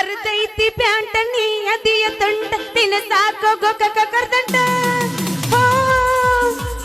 ಹರಿದೈತಿ ಪ್ಯಾಂಟ ನೀ ಅದಿಯ ತಂಡ ನಿನ್ನ ಸಾಕೋಗೋ ಕಕ್ಕ ಕರ್ದಂಟ. ಹೋ,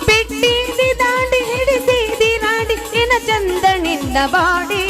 ಬಿಟ್ಟಿದಿ ದಾಂಡಿ ಹಿಡಿಸಿದಿ ರಾಡಿ ಏನ ಚಂದ ನಿನ್ನ ಬಾಡಿ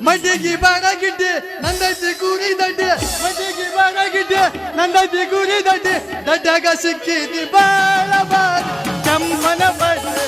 ಮಡ್ಡಿಗೆ ಬಾಡಾಗಿದ್ದೆ ನಂದೈತಿ ಕೂರಿ ದಡ್ಡೆ. ಮಡ್ಡಿಗೆ ಬಾಡಾಗಿದ್ದೆ ನಂದೈತಿ ಕೂರಿ ದಡ್ಡೆ. ದಡ್ಡಾಗ ಸಿಕ್ಕಿದಿ ಬಾಳ ಬಾಳ ಚಮ್ಮನ ಬಡ್ಡೆ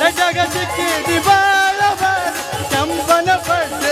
ದಡ್ಡಾಗ ಸಿಕ್ಕಿದಿ ಬಾಳ ಚಂಪನ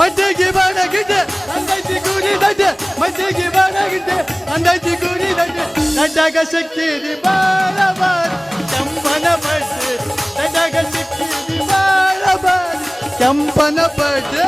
ಮಜ್ಜಿಗೆ ಕೂರಿ ದಡ್ಡೆ ಮಡ್ಡಿಗೆ ಬಾಡಾಗಿದ್ದೆ ನಂದೈತಿ ಕೂರಿ ದಡ್ಡೆ. ದಡ್ಡಾಗ ಸಿಕ್ಕಿದಿ ಬಾಳ ಬಾಳ ಚಂಪನ ಬಡ್ಡೆ ದಡ್ಡಾಗ ಸಿಕ್ಕಿದಿ ಬಾಳ ಚಂಪನ ಬಡ್ಡೆ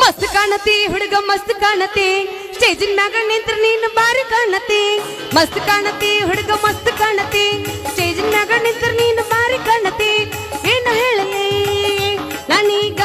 ಮಸ್ತ್ ಕಾಣತಿ, ಹುಡುಗ ಮಸ್ತ್ ಕಾಣತಿ. ಸ್ಟೇಜಿನ ಮ್ಯಾಗ ನಿಂತ್ರ ನೀನು ಬಾರಿ ಕಾಣತಿ. ಮಸ್ತ್ ಕಾಣತಿ, ಹುಡುಗ ಮಸ್ತ್ ಕಾಣತಿ. ಸ್ಟೇಜಿನ ಮ್ಯಾಗ ನಿಂತ್ರ ನೀನು ಬಾರಿ ಕಾಣತಿ. ಏನು ಹೇಳಲಿ? ನಾನೀಗ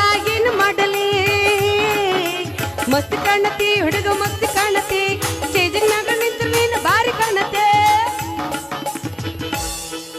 ಮಸ್ತ್ ಕಾಣತಿ ಹುಡುಗ ಮಸ್ತ್ ಕಾಣತಿ ಸ್ಟೇಜಿನ ಮ್ಯಾಗ ನಿಂತ್ರ ನೀನು ಬಾರಿ ಕಾಣತೆ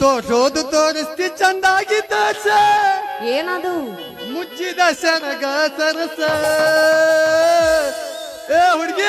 ತೋಟೋದು ತೋರಿಸ್ತಿ ಚಂದಾಗಿ ಏನದು? ಮುಚ್ಚಿದ ಸರಗ ಸರಸ. ಏ ಹುಡುಗಿ!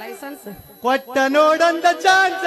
ಲೈಸೆನ್ಸ್. ಕೊಟ್ಟ ನೋಡಂದ ಚಾನ್ಸ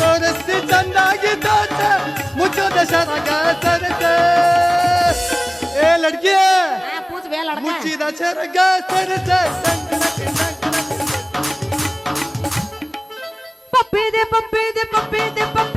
ತೋರಿಸ್ತಿ ಚಂದಾಗಿ ತೋರ್ಸ ಮುಚ್ಚದ ಸೆರಗ ಸರಸ. ಮುಚ್ಚಿದ ಸೆರಗ ಸರಸ ಪಪ್ಪಿದೆ ಪಪ್ಪಿದೆ ಪಪ್ಪಿದೆ ಪಪ್ಪಿದೆ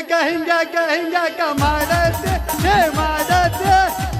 ಹಿಂಗ್ಯಾಕ ಹಿಂಗ್ಯಾಕ ಹಿಂಗ್ಯಾಕ ಮಾಡತ್ತೆ ಹೇ ಮಾಡತ್ತೆ.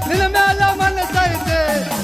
ನಿನ್ನ ಮ್ಯಾಲ ಮನಸೈತೆ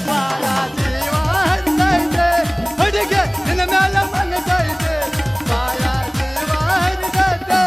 ಮಾರ ಜೀವ ನಿನ್ನ ಮ್ಯಾಲ ಮನಸೈತೆ ಮಾರ ಜೀವ ಹರಿದೈತೆ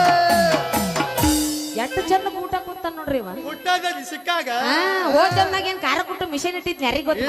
ಎಷ್ಟು ಚಂದ ಊಟ ಕೂತ ನೋಡ್ರಿ ಇವ? ಹುಟ್ಟದಲ್ಲಿ ಸಿಕ್ಕಾಗ ಹೋ ಹೋದ್ ಏನು ಖಾರ ಕೊಟ್ಟು ಮಿಷನ್ ಇಟ್ಟಿದ್ ಯಾರಿಗ್ ಗೊತ್ತ.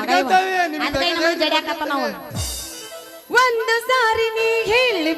ಜಡ್ಯಾಕತ್ತ ನಾವು ಒಂದು ಸಾರಿ ನೀ ಹೇಳಿ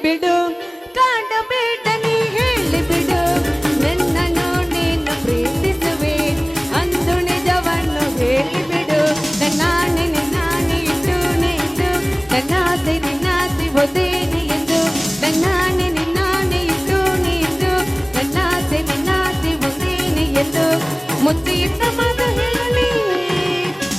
ಇಟ್ಟ ಮಾತು ಹೇಳಿ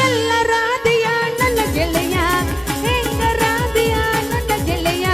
ಎಲ್ಲ ರಾಧೆಯ ನನ್ನ ಗೆಳೆಯ. ಹೆಂಗ ರಾಧೆಯ ನನ್ನ ಗೆಳೆಯ.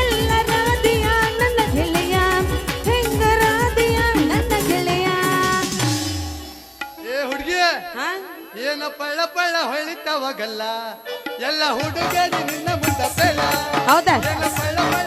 ಎಲ್ಲ ರಾಧೆಯ ನನ್ನ ಗೆಳೆಯ. ಹೆಂಗ ರಾಧೆಯ ನನ್ನ ಗೆಳೆಯ. ಏ ಹುಡುಗಿ ಹಾ? ಏನ ಪಳ್ಳ ಪಳ್ಳ ಹೊಳಿತಾವಾಗಲ್ಲ? ಎಲ್ಲ ಹುಡುಗರಿ ನಿನ್ನ ಮುಂದ ಬೆಳ ಹೌದಾ? ಪಳ್ಳ ಪಳ್ಳ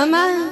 ಈಗ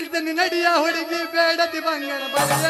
ಸಂಜಿಗೆ ಬರ್ತನಿ ನಡಿಯ ಹುಡುಗಿ ಬೇಡತಿ ಬಂಗಾರ ಬಲ್ಲ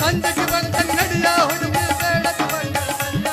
ಸಂಜಿಗೆ ಬರ್ತನಿ ನಡಿಯ ಹುಡುಗಿ ಬೇಡತಿ ಬಂಗಾರ ಬಲ್ಲ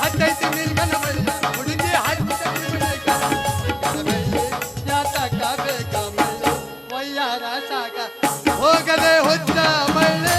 ಹತ್ತೈತಿ ನಿಲ್ಗನ ಬಲ್ಲ ಹುಡುಗಿ ಹತ್ತೈತಿ ನಿಲ್ಗನ ಬೆಳ್ಳಿ ಯಾತಕ ಬೇಕ ಮಳ್ಳಿ ವಯ್ಯಾರ ಸಾಕ ಹೋಗದೆ ಹುಚ್ಚ ಮಳ್ಳಿ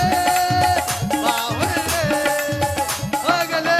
ಬಾ ಹೊಳ್ಳೆ ಹೋಗಲೆ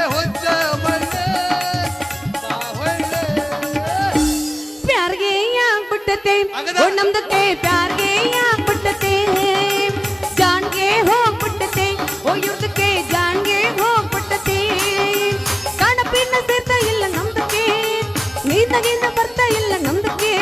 ಇಲ್ಲ ನಂಬಿಕೆ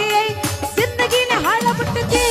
ಸಿಂದಗಿನ ಹಾಳ ಬಿಟ್ಟತೆ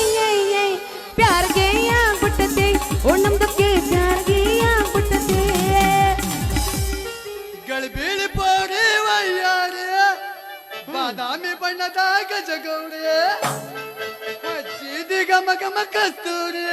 ಪ್ಯಾರ್ಗೆ ಆಗ್ಬಿಟ್ಟತೆ ಓ ನಮ್ದಕ್ಕೆ ಪ್ಯಾರ್ಗೆ ಆಗ್ಬಿಟ್ಟತೆ ಗಳಬೀಳಿ ಪೋಡಿ ವಯ್ಯಾರೆ ಬಾದಾಮಿ ಬಣ್ಣದಾಗ ಜಗೌಡೆ ಸೀದಿ ಗಮ ಗಮ ಕಸ್ತೂರಿ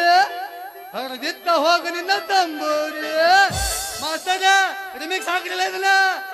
ಹರಿದಿತ್ತ ಹೋಗ ನಿನ್ನ ತಂಬೂರಿ. ಮಾಸ್ತರ ರಿಮಿಕ್ಸ್ ಹಾಕಿಲ್ಲ ಇದನ್ನ.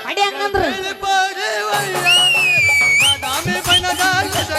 ಅಡಿ ಹಂಗಂದ್ರೆ ಗಳಬೀಳಿ ಪೋಡಿ ಕಾಲದ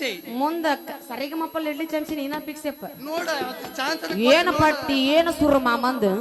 ಥ್ಯಾಂಕ್ ಯು ಸೊಸೆ ಮುಂದ ಸರಿಗಮಪ್ಪ ಇಡ್ಲಿ ಚಮಚಿ ನೀನ ಫಿಕ್ಸಪ್ಪ ನೋಡ ಚಾನ್ಸ್ ಏನ ಪಟ್ಟಿ ಏನ ಸುರ ಮಾಮಂದು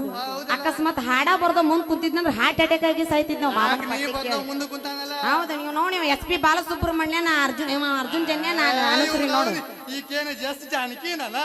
ಅಕಸ್ಮಾತ್ ಹಾಡ ಬರ್ದ ಮುಂದ್ ಕುಂತಿದ್ನಂದ್ರ ಹಾರ್ಟ್ ಅಟ್ಯಾಕ್ ಆಗಿ ಸಾಯ್ತಿದ್ ನಾವು ಮಾಮನ ನೀ ಪಟ್ಟಿ ಬಂದ ಮುಂದೆ ಕುಂತಾನಲ್ಲ. ಹೌದು ನೀವು ನೋಡಿ ಎಸ್ ಪಿ ಬಾಲಸುಬ್ರಹ್ಮಣ್ಯನ ಅರ್ಜುನ್ ಇವ ಅರ್ಜುನ್ ಜನ್ಯ ನಾನು ಅನುಸರಿ ನೋಡು. ಈಕೇನ ಜಸ್ಟ್ ಜಾನಕಿನಲ್ಲ?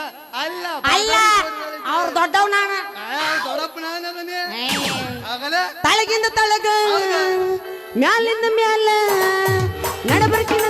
ಅಲ್ಲ ಅಲ್ಲ ಅವ್ರ ದೊಡ್ಡವ್ ನಾನ. ದೊಡ್ಡಪ್ಪ ತಳಗಿಂದ ತಳಗ ಮ್ಯಾಲಿಂದ ಮ್ಯಾಲ ನಡಬರ್ಕಿನಂತ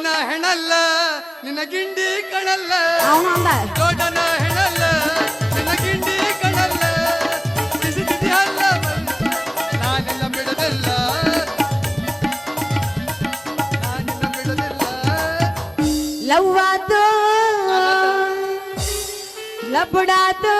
ದೊಡ್ಡನ ಹೆಣಲ್ಲ ನಿನ್ನ ಗಿಂಡಿ ಕಣಲ್ಲ. ದೊಡ್ಡನ ಹೆಣಲ್ಲ ನಿನ್ನ ಗಿಂಡಿ ಕಣಲ್ಲ. ಅಲ್ಲ ನಾನೆಲ್ಲ ಬಿಡದಲ್ಲ ನಾನೆಲ್ಲ ಬಿಡದಲ್ಲ ಲವ್ವಾತು ಲಬಡಾತು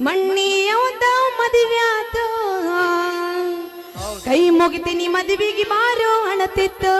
ಮಣ್ಣಿಯೌದ ಮದುವೆ ಮುಗಿತೀನಿ ಮದುವೆಗೆ ಬಾರೋ ಅಣತಿತ್ತು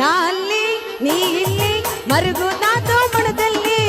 ನಾ ಅಲ್ಲಿ, ನೀ ಇಲ್ಲಿ ಮರುಗುದಾತೋ ಮಣದಲ್ಲಿ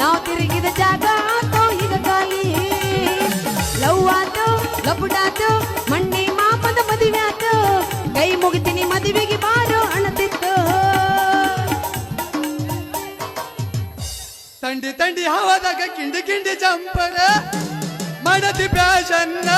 ನಾವು ತಿರುಗಿದ ಜಾಗ ಆತೋ ಈಗ ಖಾಲಿ. ಲವ್ ಆತು ಲಪುಡಾತು ಮಣ್ಣಿ ಮಾಪದ ಮದುವೆ ಆತು. ಕೈ ಮುಗಿತೀನಿ ಮದುವೆಗೆ ಬಾರೋ ಅಣತಿತ್ತು ತಂಡಿ ತಂಡಿ ಹವಾದಾಗ ಕಿಂಡಿ ಕಿಂಡಿ ಜಂಪರ ಮಡದಿ ಬ್ಯಾಷನ್ನ.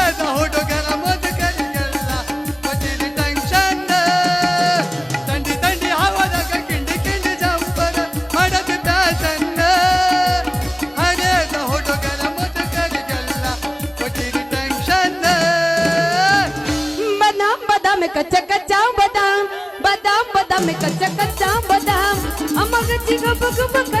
कच्चा कच्चा बदाम बदाम बादाम कच्चा कच्चा बादाम अमग चिगब गुब कच्चा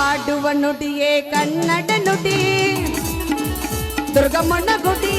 ಹಾಡುವ ನುಡಿಯೇ ಕನ್ನಡ ನುಡಿ. ದುರ್ಗಮ್ಮನ ಗುಡಿ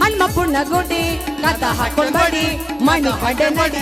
ಹನುಮಪ್ಪನ ಗುಡಿ ಕಥ ಹಾಕೊಂಡಿ ಮಣಿ ಕಡೆ ನೋಡಿ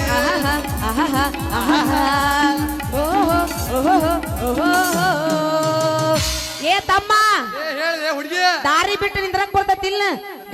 ಏ ತಮ್ಮ ದಾರಿ ಬಿಟ್ಟು ನಿಂದ್ರಕ್ ಬರ್ತತಿಲ್ಲ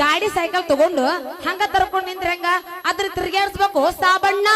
ಗಾಡಿ ಸೈಕಲ್ ತಗೊಂಡು ಹಂಗ ತರ್ಕೊಂಡು ನಿಂದ್ರ ಹೆಂಗ? ಅದ್ರ ತಿರ್ಗಾಡ್ಸ್ಬೇಕು ಸಾಬಣ್ಣ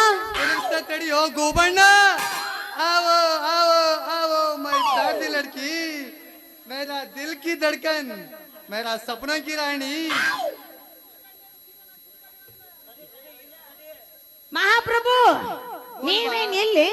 ತಡಿಯೋ ಗೋಬಣ್ಣ. ಆವ ಆವ. मैं दर्द लड़की मेरा दिल की धड़कन मेरा सपना की रानी ಮಹಾಪ್ರಭು ನೀವೇನ್ ಎಲ್ಲಿ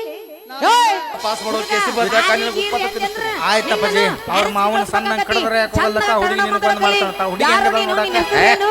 ಓಯ್! ಪಾಸ್ ಮಾಡೋ ಕೇಸಿ ಬರ್ದ ಕಣ್ಣಿನ ಗುಪ್ಪತ್ತ ತಿನ್ನಿಸ್ತಾರೆ. ಆಯ್ತಪ್ಪಾಜಿ ಅವ್ರ ಮಾವನ ಸಣ್ಣ ಕಡದ್ರೆ ಕೊಡಲಕ್ಕ ಹುಡುಗಿ ನಿನ್ನ ಬಂದ್ ಮಾಡ್ತಾಳ ಹುಡುಗಿ ಹೆಂಗದ ನೋಡಕ್ಕೆ ಅಪ್ಪಾಜಿ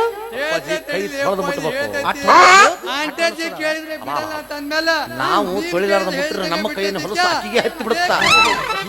ನಾವು ತೊಳಿಲಾರದ ಮುಟ್ರೆ ನಮ್ಮ ಕೈಯನ್ನು ಹೊಲಸು ಅಕ್ಕಿಗೆ ಹತ್ತಿ ಬಿಡುತ್ತಾ?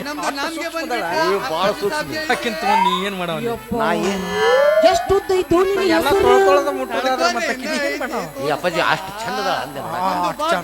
ನಮ್ಮ ನಮ್ಗೆ ನೀ ಏನ್ ನಾ ಏನು? ಎಷ್ಟು ಎಲ್ಲ ಮತ್ತೆ ಅಪ್ಪಾಜಿ ಅಷ್ಟು ಚಂದದ ಅಂದೆ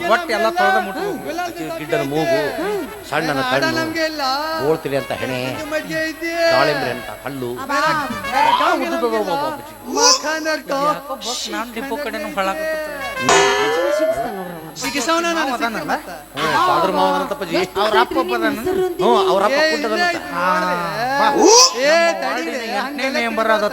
ಒಟ್ಟು ಎಲ್ಲ ತೊಳೆದ ಗಿಡ್ಡದ ಮೂಗು. ಸಣ್ಣನ ಕಣ್ಣು. ಅಂತ ಹೆಣೆ. ದಾಳಿಂಬ್ರೆ ಅಂತ ಕಲ್ಲು. ಅವ್ರ ಅಪ್ಪ ಹ್ಞೂ ಅವ್ರ ಅಪ್ಪ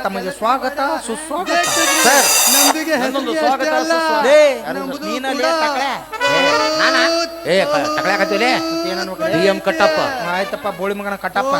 ತಮಗೆ ಸ್ವಾಗತ ಸುಸ್ವಾಗತ. ಸರ್ ನಮ್ದಿಗೆ ಸ್ವಾಗತ ಏ ತಕಳ್ಯಾಕತ್ತಿಲೇ ಏನ್ ಅನ್ಬೇಕು ಡಿ ಎಂ ಕಟ್ಟಪ್ಪ. ಆಯ್ತಪ್ಪ ಬೋಳಿ ಮಗನ ಕಟ್ಟಪ್ಪ.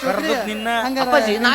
ಕರೆದದ್ ನಿನ್ನ ಅಪ್ಪಾಜಿ ನಾ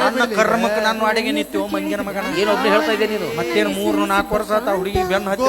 ನನ್ನ ಕರ್ಮಕ್ಕೆ ನಾನು ಅಡಿಗೆ ನಿತ್ಯೋ ಮಂಗ್ಯನ ಮಗನ? ಏನು ಒಬ್ರು ಹೇಳ್ತಾ ಇದ್ದೀನಿ ಇದು ಮತ್ತೇನು ಮೂರು ನಾಲ್ಕು ವರ್ಷ ಆತ ಹುಡುಗಿ ಬೆನ್ನು ಹತ್ತಿ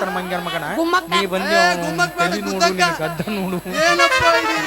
ನಾನು ಮಂಗ್ಯನ ಮಗನ? ನೀ ಬಂದಿ ತಲೆ ನೋಡು ನಿನ್ನ ಗದ್ದ ನೋಡು.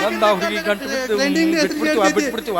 ಬಂದ ಹುಡುಗಿ ಗಂಟು ಬಿಟ್ಟು ಬಿಟ್ಬಿಡ್ತೀವ ಬಿಟ್ಬಿಡ್ತೀವ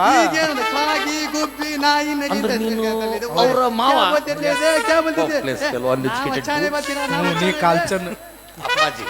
ಅವರ ಮಾವ? ನೀ ಕಾಲ್ಚನ್. ಅಪ್ಪಾಜಿ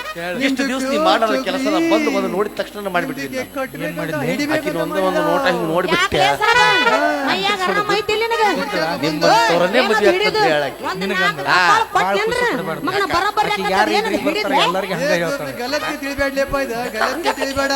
ಎಷ್ಟು ದಿವಸ ನೀ ಮಾಡೋ ಕೆಲಸ ಬಂದು ಬಂದು ನೋಡಿದ ತಕ್ಷಣ ಮಾಡಿಬಿಟ್ಟಿದ್ದೀನಿ ಆಕಿನ ಒಂದೇ ಒಂದು ನೋಟ ಹಿಂಗ್ ನೋಡ್ಬಿಟ್ಟೆ? ನಿಮ್ಮಂತವ್ರನ್ನೇ ಮದ್ವೆ ಆಗ್ತದೆ ಹಿಡಿದು? ಹೇಳಕ್ಕೆ. ಎಲ್ಲರಿಗೆ ಹಂಗ ಹೇಳ್ತಾಳೆ ಗಲತ್ಗೆ ತಿಳಿಬೇಡ್ಲೇಪ್ಪ ಇದು? ಗಲತ್ಗೆ ತಿಳಿಬೇಡ.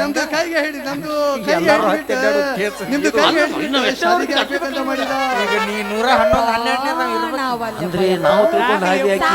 ನಮ್ದು ಕೈಗೆ ಹಿಡಿ ನಮ್ದು ಕೈಗೆ ಎಲ್ಲರೂ ಹಿಡ್ಬಿಟ್ಟು ಹತ್ತೆರಡು ಕೇಸ್. ನಿಮ್ದು ಕೈಗೆ ಅಲ್ಲ, ಇನ್ನು ಹಿಡ್ಬಿಟ್ಟು ಎಷ್ಟು ಶಾದಿಗೆ ಹಾಕ್ಬೇಕಂತ ಮಾಡಿದ. ಈಗ ನೀ ನೂರ ಹನ್ನೊಂದು ಹನ್ನೆರಡನೇ ನಾವು ಇರ್ಬೇಕು ನಾವ್ ಅಲ್ಲಿ ಅಂದ್ರೆ ನಾವು ತಿಳ್ಕೊಂಡ ಹಾಗೆ ಆಕಿ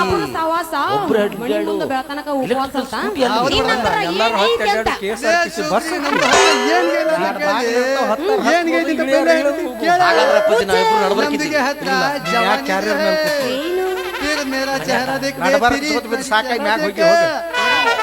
ಒಬ್ರು. ಮುಂದೆ ಬೆಳತನಕ ಉಪವಾಸ ಅಂತ. ಅಂತ. ಹಾಗಾದ್ರೆ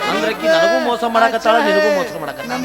ಅಂದ್ರೆ ನನಗೂ ಮೋಸ ಮಾಡಕತ್ತಾಳ ನಿನಗೂ ಮೋಸ ಮಾಡಕತ್ತಾಳ.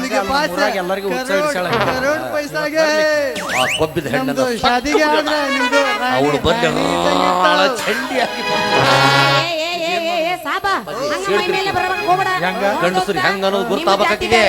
ಆ ಅವಳು ಸಾಬ, ಹಂಗ ಮೈ ಮೇಲೆ ಹೋಗ್ಬೇಡ. ಹೆಂಗ? ಗಂಡಸರು ಹೆಂಗ ಅನ್ನೋದು ನಿಮ್ಮ ಗೊತ್ತಾಗಬೇಕಿದೆ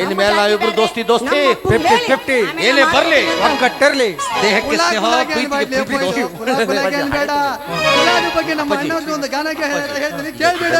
ಇನ್ ಮೇಲೆ ನಾವಿಬ್ರು ದೋಸ್ತಿ ದೋಸ್ತಿ. ಫಿಫ್ಟಿ. ಫಿಫ್ಟಿ. ಏನೇ. ಬರ್ಲಿ? ಒಂದ್ ಕಟ್ಟರ್ಲಿ ದೇಹಕ್ಕೆ ಸ್ನೇಹ ಪ್ರೀತಿ. ಕುಲಾಲ್ ಬಗ್ಗೆ ನಮ್ಮ ಒಂದು ಗಾನ ಹೇಳ್ತೀನಿ. ಕೇಳ್ಬೇಡ.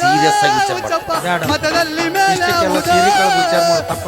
serious ಆಗಿ ವಿಚಾರ. ಬೇಡ. ಮತದಲ್ಲಿ ಮೇಲೆ ಇಷ್ಟಕ್ಕೆಲ್ಲ ಉದಾ. ಸೀರೆ ಕಳೆದು ವಿಚಾರ ಮಾಡಿ ತಪ್ಪ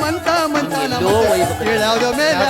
ಮಂತ ಮಂತ ನಮ್ಮ ಮೇಲೆ.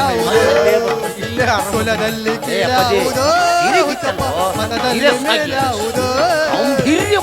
ಕುಲದಲ್ಲಿ. ಕಿತ್ತಲ್ವೋ? ಮತದಲ್ಲಿ. ಗಂಭೀರ್ಯವ.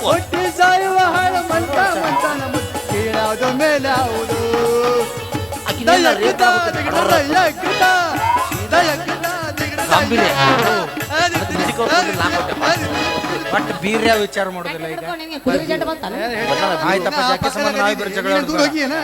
ಹೊಟ್ಟಿ ಸಾಯುವ ಹಾಳ ಮಂತ ಮಂತ ನಮ್ಮ music ಅವ್ರು ಕೊಡ್ಲಿಲ್ಲ, ನಾ ಕೊಟ್ಟೆ. ಬಟ್ ಬೀರ್ಯ ವಿಚಾರ ಮಾಡುದಿಲ್ಲ ಈಗ. ಕುದುರೆ ಜಂಡ ಬಂತಲ್ಲ? ಆಯ್ತಪ್ಪ ಜಾಕೆ ಸಂಬಂಧ ನಾವಿಬ್ರು ಜಗಳ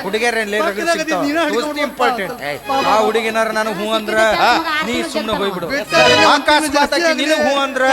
ಹುಡುಗಿಯರಲ್ಲಿ ಇಂಪಾರ್ಟೆಂಟ್ ಆ ಹುಡುಗಿನಾರ ನಾನು ಹೂ ಅಂದ್ರ ನೀ ಸುಮ್ಮನೆ ಹೋಗ್ಬಿಡು ಬಿಡು ಅಕಸ್ಮಾತ್ ಆಕಿ ನೀನು ಹೂ ಅಂದ್ರ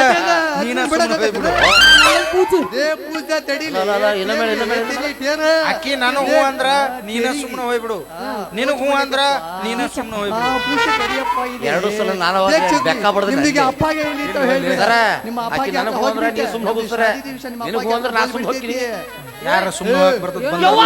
ನೀನ ಸುಮ್ಮನೆ ಹೋಗ್ಬಿಡು ಲ, ಲ, ಲ, ಇನ್ನ ಇಲ್ಲ ಇನ್ನ ಏನ? ಅಕ್ಕಿ ನಾನು ಹೂ ಅಂದ್ರ ನೀನ ಸುಮ್ನೆ ಹೋಗ್ಬಿಡು. ನೀನು ಹೂ ಅಂದ್ರ ನೀನ ಸುಮ್ನೆ ಹೋಗ್ಬಿಡು. ಎರಡು ಸಲ ನಾನು ಅವಾಗ ಬೆಕ್ಕ ಬಡ್ದೆ ನಿಮ್ಗೆ ನನಗೆ. ಅಪ್ಪಗೆ ಹೇಳ್ಬೇಡ. ಸರ, ನಿಮ್ಮ ಆಕಿ ಅಪ್ಪಗೆ ನನಗ್ ಅಂತ ಹೋದ್ರೆ ನೀ. ಸುಮ್ನೆ ಹೋಗು ಸರ. ನಿನಗ್ ಅಪ್ಪಗೆ ಹೋದ್ರೆ ನಾ ಅಂತ ಸುಮ್ನೆ ಹೋಗ್ತೀನಿ. ಯಾರ ಸುಮ್ನೆ ಹೋಗಕ್ ಬರ್ತದ ನಮ್ಮ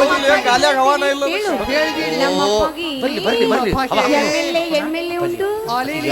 ಬಂದಿಲ್ಲ. ಗಾಲ್ಯಾಗ ಹವಾನ ಇಲ್ಲ ಬರ್ಲಿ ಬರ್ಲಿ ಬರ್ಲಿ. ಅಪ್ಪ ಅವ ಎಮ್ಮೆಲ್ಲೆ ಎಮ್ಮೆಲ್ಲೆ ಉಂಟು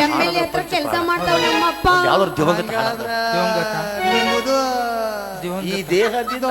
ಎಮ್ಮೆಲ್ಲೆ ಹತ್ರ ಕೆಲಸ ಮಾಡ್ತಾವ ನಮ್ಮಪ್ಪ ಯಾವ್ದಾರು ದಿವಂಗತ ಈ ದೇಹದಿಂದ.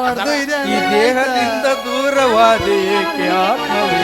ಈ ದೇಹದಿಂದ ದೂರವಾದ ಏಕೆ ಆತ್ಮವೇ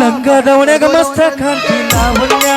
ಲಂಗದವನೆಗ ಮಸ್ತ ಕಾಂತಿ ಲಾವಣ್ಯ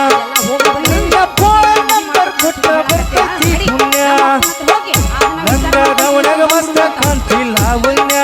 ಲಂಗದವನೆಗ ಮಸ್ತ ಕಾಂತಿ ಲಾವಣ್ಯ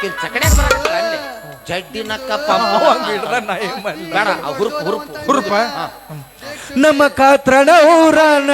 ಆಕಿನ್ ಚಕಡೆ ಬರಕತ್ತಾಳ ಅಲ್ಲಿ. ಜಡ್ಡಿ ನಕ್ಕ ಪಂಪ. ಬೇಡ ಆ ಹುರುಪು ಹುರುಪು. ಹುರುಪ? ನಮ್ಮ ಕಾತ್ರಣ ಊರನ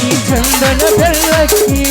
ಈ ಚಂದನ ಬೆಳ್ಳಕ್ಕಿ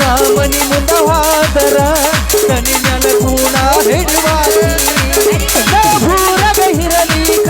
ನಾಮನಿ ಮುಂದ ಹಾದರ ತನಿ ನೆಲಕೂಣ ಹಿಡುವಾರ ಇರಲೀಗ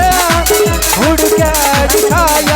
ಹುಡುಗಾಡಿ ಕಾಯಾಕಿ ಊರಗ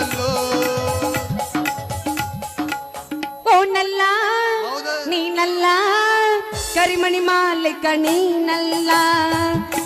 ಮಾಲಿಕ ನೀನಲ್ಲ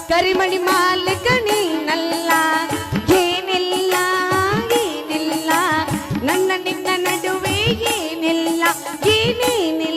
ಕರಿಮಣಿ ಮಾಲಿಕ ನೀನಲ್ಲ ಏನಿಲ್ಲ ಏನಿಲ್ಲ ನನ್ನ ನಿನ್ನ ನಡುವೆ ಏನಿಲ್ಲ ಏನೇನಿಲ್ಲ.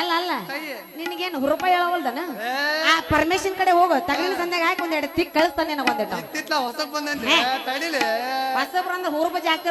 ಅಲ್ಲ ಅಲ್ಲ. ನಿನಗೇನು ಹುರುಪ ಹೇಳವಲ್ದನ? ಆ ಪರ್ಮಿಷನ್ ಕಡೆ ಹೋಗು. ತಗಲಿನ ತಂದಾಗ ಹಾಕಿ ಒಂದ್ ಎರಡು ತಿಕ್ ಕಳಿಸ್ತಾನೆ ನನಗ ಹೊಸಬ್ರ ಅಂದ್ರೆ ಜಾಸ್ತಿ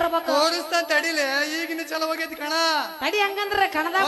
ತಡಿಲೆ. ಈಗಿನ ಚಲೋ ಹೋಗೈತಿ ಕಣ. ತಡಿ ಹಂಗಂದ್ರ ಕಣದಾಗ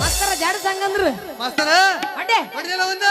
ಮಸ್ತರ ಜಡ ಸಂಗಂದ್ರ ಮಸ್ತರ ಅಡ್ಡೆ ಹೊಡೆದಿಲ್ಲ ಒಂದ?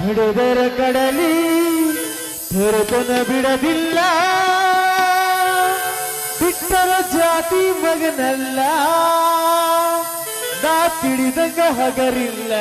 ಹಿಡಿದರ ಕಡಲಿ ಬಿಡದಿಲ್ಲ. ಬಿಟ್ಟರ ಜಾತಿ ಮಗನಲ್ಲ, ನಾ ತಿಳಿದಂಗ ಹಗರಿಲ್ಲ.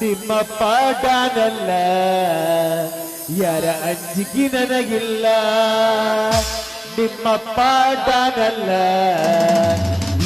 ನಿಮ್ಮಪ್ಪ ಗಾನಲ್ಲ ಯಾರ ಅಂಜಿಕೆ ನನಗಿಲ್ಲ. ನಿಮ್ಮಪ್ಪ ಗಾನಲ್ಲ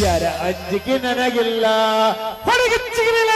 ಯಾರ ಅಂಜಿಕೆ ನನಗಿಲ್ಲ. ಹೊರಗಿಚ್ಚಿಗಿರಲ್ಲ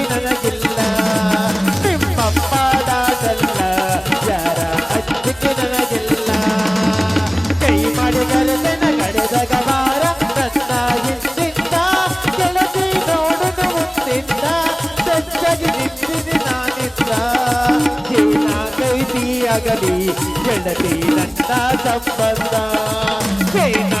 ಮಗಲಿ ಗೆಳತಿ ನನ್ನ ಸಂಬಂಧ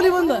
ಬಾಹುಬಲಿ ಬಂದ?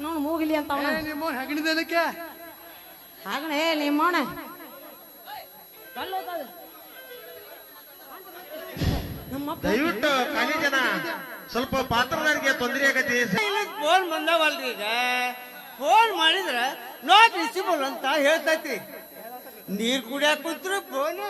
ನೋಡು ಮೂಗಿಲಿ ಅಂತ ಅವನ. ನಿಮ್ಮ ಹೆಗಣಿದಕ್ಕೆ ಹಾಗಣೆ ನಿಮ್ಮವನ. ದಯವಿಟ್ಟು ಕಾಲಿ ಜನ ಸ್ವಲ್ಪ ಪಾತ್ರದಾರಿಗೆ ತೊಂದರೆ ಆಗತಿ ಫೋನ್ ಬಂದವಲ್ರಿ ಈಗ. ಫೋನ್ ಮಾಡಿದ್ರ ನಾಟ್ ರಿಸಿಬಲ್ ಅಂತ ಹೇಳ್ತೈತಿ ನೀರ್ ಕುಡಿಯಾಕ ಕುಂತ್ರು ಫೋನ್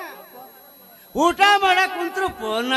ಊಟ ಮಾಡಕ್ ಕುಂತ್ರು ಫೋನ್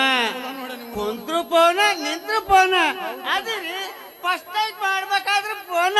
ಕುಂತ್ರು ಫೋನ್ ನಿಂತ್ರು ಫೋನ್ ಅದ್ರಿ ಫಸ್ಟ್ ಟೈಮ್ ಮಾಡ್ಬೇಕಾದ್ರೆ ಫೋನ್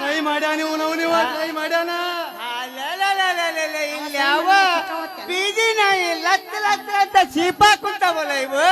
ಟ್ರೈ ಮಾಡ್ಯಾನ ನೀವು ನಾವು ನೀವು ಟ್ರೈ ಮಾಡ್ಯಾನ. ಇಲ್ಲಿ ಯಾವ ಬೀದಿ ನಾಯಿ ಲತ್ತ ಲತ್ತ ಅಂತ ಚೀಪಾ ಕುಂತಾವಲ್ಲ ಇವು.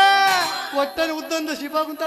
ಒಟ್ಟನೆ ಉದ್ದೊಂದು ಶಿಪ ಕುಂತ.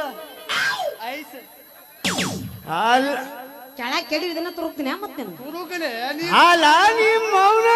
ಐಸ್. ಅಲ್ಲ ಕೆಳಗ್ ಕೆಡಿ ಇದನ್ನ ತುರುಕ್ತೀನಿ ಮತ್ತೆ ತುರುಕನೆ ನೀ ಅಲ್ಲ ನಿಮ್ಮ ಮೌನ.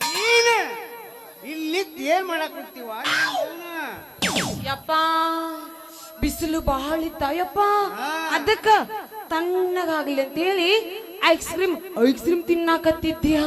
ನೀನೆ. ಇಲ್ಲಿ ಏನ್ ಮಾಡಕ್ ಕುಂತೀವ ಯಪ್ಪ. ಬಿಸಿಲು ಬಹಳ ಇತ್ತಾಯಪ್ಪ ಅದಕ್ಕ ತಣ್ಣಗಾಗ್ಲಿ ಅಂತೇಳಿ ಐಸ್ ಕ್ರೀಮ್ ಐಸ್ ಕ್ರೀಮ್ ತಿನ್ನಾಕತ್ತಿದ್ಯಾ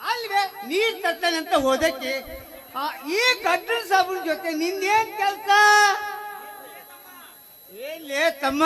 ಅಲ್ವೇ ನೀರ್ ತರ್ತಾನೆ ಅಂತ ಹೋದಕ್ಕೆ ಈ ಕಟ್ಟಡ ಸಾಬೂನ್ ಜೊತೆ ನಿಂದೇನ್ ಕೆಲ್ಸ? ಏನ್ಲೇ ತಮ್ಮ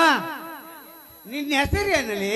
ನಿನ್ನ ಹೆಸರು ಏನಲ್ಲಿ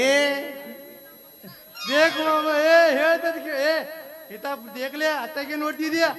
ಬೇಕು ಮಾಮ ಏ ಹೇಳ್ತದ ಏ ಹಿತಾಪ್ ದೇಕ್ಲೆ ಅತ್ತಗೆ ನೋಡ್ತಿದ್ಯಾ?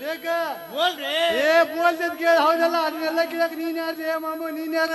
ದೇಖ ಬೋಲ್ರಿ? ಏ ಬೋಲ್ತದ್ ಕೇಳ ಹೌದಲ್ಲ? ಅದನ್ನೆಲ್ಲ ಕೇಳಕ್ ನೀನ್ ಯಾರ? ಏ ಮಾಮು ನೀನ್ ಯಾರ?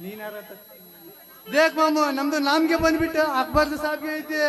ನೀನ್ ಯಾರ ಮಾಮು ನಮ್ದು ನಾಮ್ಗೆ ಬಂದ್ಬಿಟ್ಟು ಅಕ್ಬರ್ ಸಾಬ್ಗೆ ಐತಿ.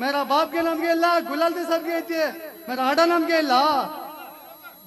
ಮೇರಾ ಬಾಬ್ಗೆ ನಮ್ಗೆ ಇಲ್ಲ ಗುಲಾಲ್ ಸಾಬ್ಗೆ ಐತಿ. ಮೇರಾ ಹಡ ನಮ್ಗೆ ಇಲ್ಲ.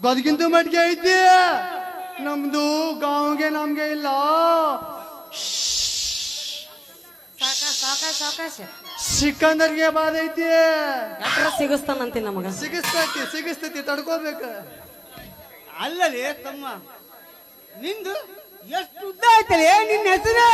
ಬದುಕಿಂದು ಮಟ್ಗೆ ಐತಿ. ನಮ್ದು ಗಾಂವ್ಗೆ ನಮ್ಗೆ ಇಲ್ಲ. ಸಿಕ್ಕಂದರ್ಗೆ ಬಾದ ಐತಿ ಸಿಗಸ್ತಾನಂತೆ ನಮಗ. ಸಿಗಿಸ್ತೈತಿ ಸಿಗಿಸ್ತೈತಿ ತಡ್ಕೋಬೇಕು. ಅಲ್ಲಲೇ ತಮ್ಮ ನಿಂದು ಎಷ್ಟು ಉದ್ದ ಆಯ್ತಲೇ ನಿನ್ನ ಹೆಸರು?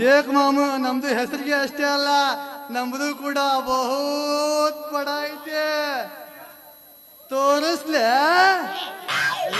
ದೇಕ್ ಮಾಮ ನಮ್ದು ಹೆಸರಿಗೆ ಅಷ್ಟೇ ಅಲ್ಲ ನಮ್ದು ಕೂಡ ಬಹುತ್ ಪಡ ಐತೆ. ತೋರಿಸ್ಲೆ?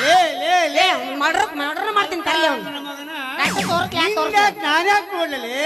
ಲೇ ಲೇ ಲೇ. ಮಾಡ್ರ ಮಾಡ್ರ ಮಾಡ್ತೀನಿ ತಲೆ ಅವನು? ನೋಡ್ಲೇ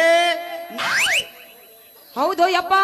ಹೌದು ಯಪ್ಪ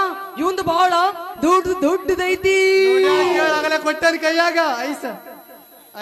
ಇವಂದು ಬಹಳ ದೊಡ್ಡ ದೊಡ್ಡದೈತಿ. ಆಗಲೇ ಕೊಟ್ಟಾರ ಕೈಯಾಗ. ಐಸ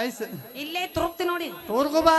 ಐಸ. ಇಲ್ಲೇ ತೋರ್ತಿ ನೋಡಿ. ತೋರ್ಕೋ ಬಾ.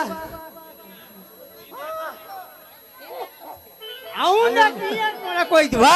ಅವನ್ನ ನೋಡಕ್ ಹೋಯ್ತಿವಾ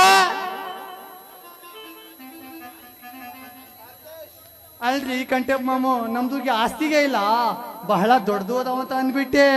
ಅಲ್ರಿ ಕಂಟೆಪ್ ಮಾಮು ನಮ್ದುಗೆ ಆಸ್ತಿಗೆ ಇಲ್ಲ. ಬಹಳ ದೊಡ್ಡದು ಅದಾವ ಅಂತ ಅಂದ್ಬಿಟ್ಟೆ.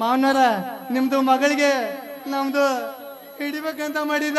ಮಾವನರ ನಿಮ್ದು ಮಗಳಿಗೆ ನಮ್ದು ಹಿಡಿಬೇಕಂತ ಮಾಡಿದ?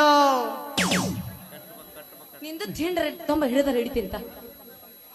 ನಿಂದು ತಿಂಡ್ರೆ ತುಂಬ ಹಿಡಿದ್ರೆ ಹಿಡಿತಿಂತ. ಅಂತ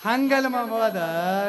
ಹಂಗಲ್ಲ ಮಾಮ ಅದ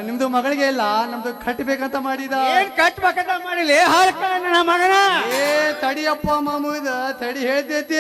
ನಿಮ್ದು ಮಗಳಿಗೆ ಇಲ್ಲ ನಮ್ದು ಕಟ್ಟಬೇಕಂತ ಮಾಡಿದ. ಏನ್ ಕಟ್ಬೇಕಂತ ಮಾಡಿಲಿ ಹಾಳ್ಕ ನನ್ನ ಮಗನ. ಏ ತಡಿಯಪ್ಪ ಮಾಮು ಇದ ತಡಿ ಹೇಳ್ತೈತಿ.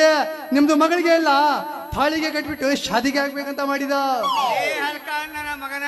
ನಿಮ್ದು ಮಗಳಿಗೆ ಇಲ್ಲ ತಾಳಿಗೆ ಕಟ್ಬಿಟ್ಟು ಶಾದಿಗೆ ಆಗ್ಬೇಕಂತ ಮಾಡಿದ. ಏ ಹಲ್ಕ ನನ್ನ ಮಗನ.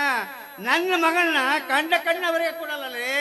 ನನ್ನ ಮಗನ ಕಂಡ ಕಣ್ಣವರಿಗೆ ಕೊಡಲ್ಲೇ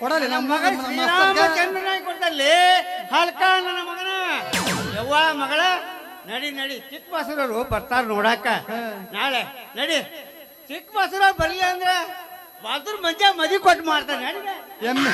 ಕೊಡಲ್ಲ, ನನ್ನ ನಮ್ಮ ಮಗ ನಮ್ಮ ಮಾಸ್ತರ್ಗೆ. ಶ್ರೀರಾಮಚಂದ್ರನಾಗಿ ಕೊಡ್ತಲ್ಲಿ ಹಲ್ಕ ನನ್ನ ಮಗನ. ಯವ್ವ ಮಗಳ ನಡಿ ನಡಿ. ಚಿಕ್ಕ ಬಸರವರು ಬರ್ತಾರ ನೋಡಾಕ. ನಾಳೆ ನಡಿ. ಚಿಕ್ಕ ಬಸರ ಬರ್ಲಿ ಅಂದ್ರೆ ಬಾದ್ರ ಮಂಜ ಮದಿ ಕೊಟ್ಟು ಮಾಡ್ತಾನೆ. ನಡಿ ಎಮ್ಮೆ.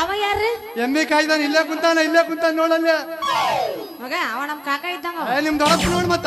ಅವ ಯಾರು ಎಮ್ಮೆ ಕಾಯ್ದಾನ ಇಲ್ಲೇ ಕುಂತಾನ ಇಲ್ಲೇ ಕುಂತಾನ ನೋಡಲ್ಲ. ಮಗ ಅವ ನಮ್ ಕಾಕ ಇದ್ದಂಗ ಏ, ನಿಮ್ ನೋಡ್ ಮತ್ತ.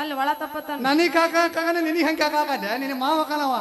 ಅಲ್ಲಿ ಒಳ ತಪ್ಪತ್ತಾನ. ನನಗ್ ಕಾಕ ಕಾಕನ ನಿನಗ್ ಹೆಂಗ್ ಕಾಕ ಆಗದೆ ನಿನ್ನ ಮಾವ ಕಾಣವ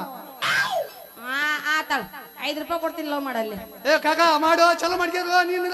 ಆ ಆತಾಳ ಐದ್ ರೂಪಾಯಿ ಕೊಡ್ತೀನಿ ಲವ್ ಮಾಡಲ್ಲಿ. ಏ ಕಾಕ ಮಾಡೋ ಚಲೋ ಮಾಡ್ಕೋ ನೀನ್.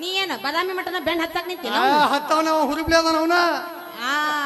ನೀ ಏನ ಬಾದಾಮಿ ಮಠನ ಬೆಣ್ಣ ಹತ್ತಾಕ್ ನಿಂತಿಲ್ಲ? ಹತ್ತವನ ಹುರುಬ್ಲಿ ಅದಾನ ಅವನ.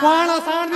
ಕೋಣ ಸಾಣ್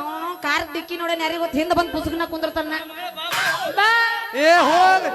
ಅವನು. ಕಾರ್ ಡಿಕ್ಕಿ ನೋಡಿ ಯಾರಿಗ ಗೊತ್ತ ಹಿಂದ ಬಂದ್ ಪುಸ್ತಕನ ಕುಂದಿರ್ತಾನ. ಏ ಹೋಗ್.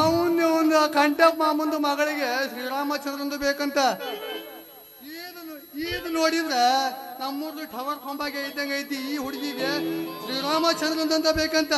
ಅವನು ಒಂದು ಕಂಟಪ್ಪ ಮಾಮಂದು ಮಗಳಿಗೆ ಶ್ರೀರಾಮಚಂದ್ರಂದು ಬೇಕಂತ. ಇದು ನೋಡಿದ್ರ ನಮ್ಮೂರ್ದು ಟವರ್ ಕೊಂಬಾಗೆ ಇದ್ದಂಗೆ ಐತಿ ಈ ಹುಡುಗಿಗೆ ಶ್ರೀರಾಮಚಂದ್ರಂದಂತ ಬೇಕಂತ.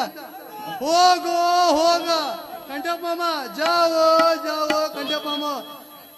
ಹೋಗೋ ಹೋಗ. ಕಂಟಪ್ಪ ಮಾಮ, ಜಾವೋ ಜಾವೋ, ಕಂಠಪ್ಪ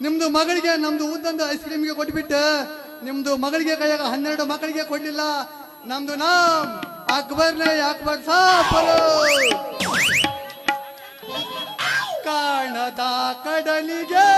ನಿಮ್ದು ಮಗಳಿಗೆ ನಮ್ದು ಉದ್ದಂದು ಐಸ್ ಕ್ರೀಮ್ಗೆ ಕೊಟ್ಬಿಟ್ಟು, ನಿಮ್ದು ಮಗಳಿಗೆ ಕೈಯಾಗ ಹನ್ನೆರಡು ಮಕ್ಕಳಿಗೆ ಕೊಡ್ಲಿಲ್ಲ. ನಮ್ದು ನಾಮ್ ಅಕ್ಬರ್ನೇ ಅಕ್ಬರ್ ಸಾಪರು ಕಾಣದ ಕಡಲಿಗೆ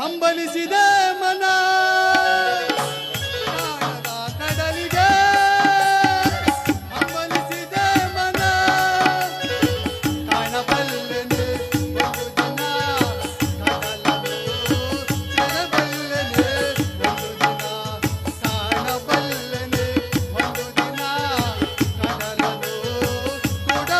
ಹಂಬಲಿಸಿದೆ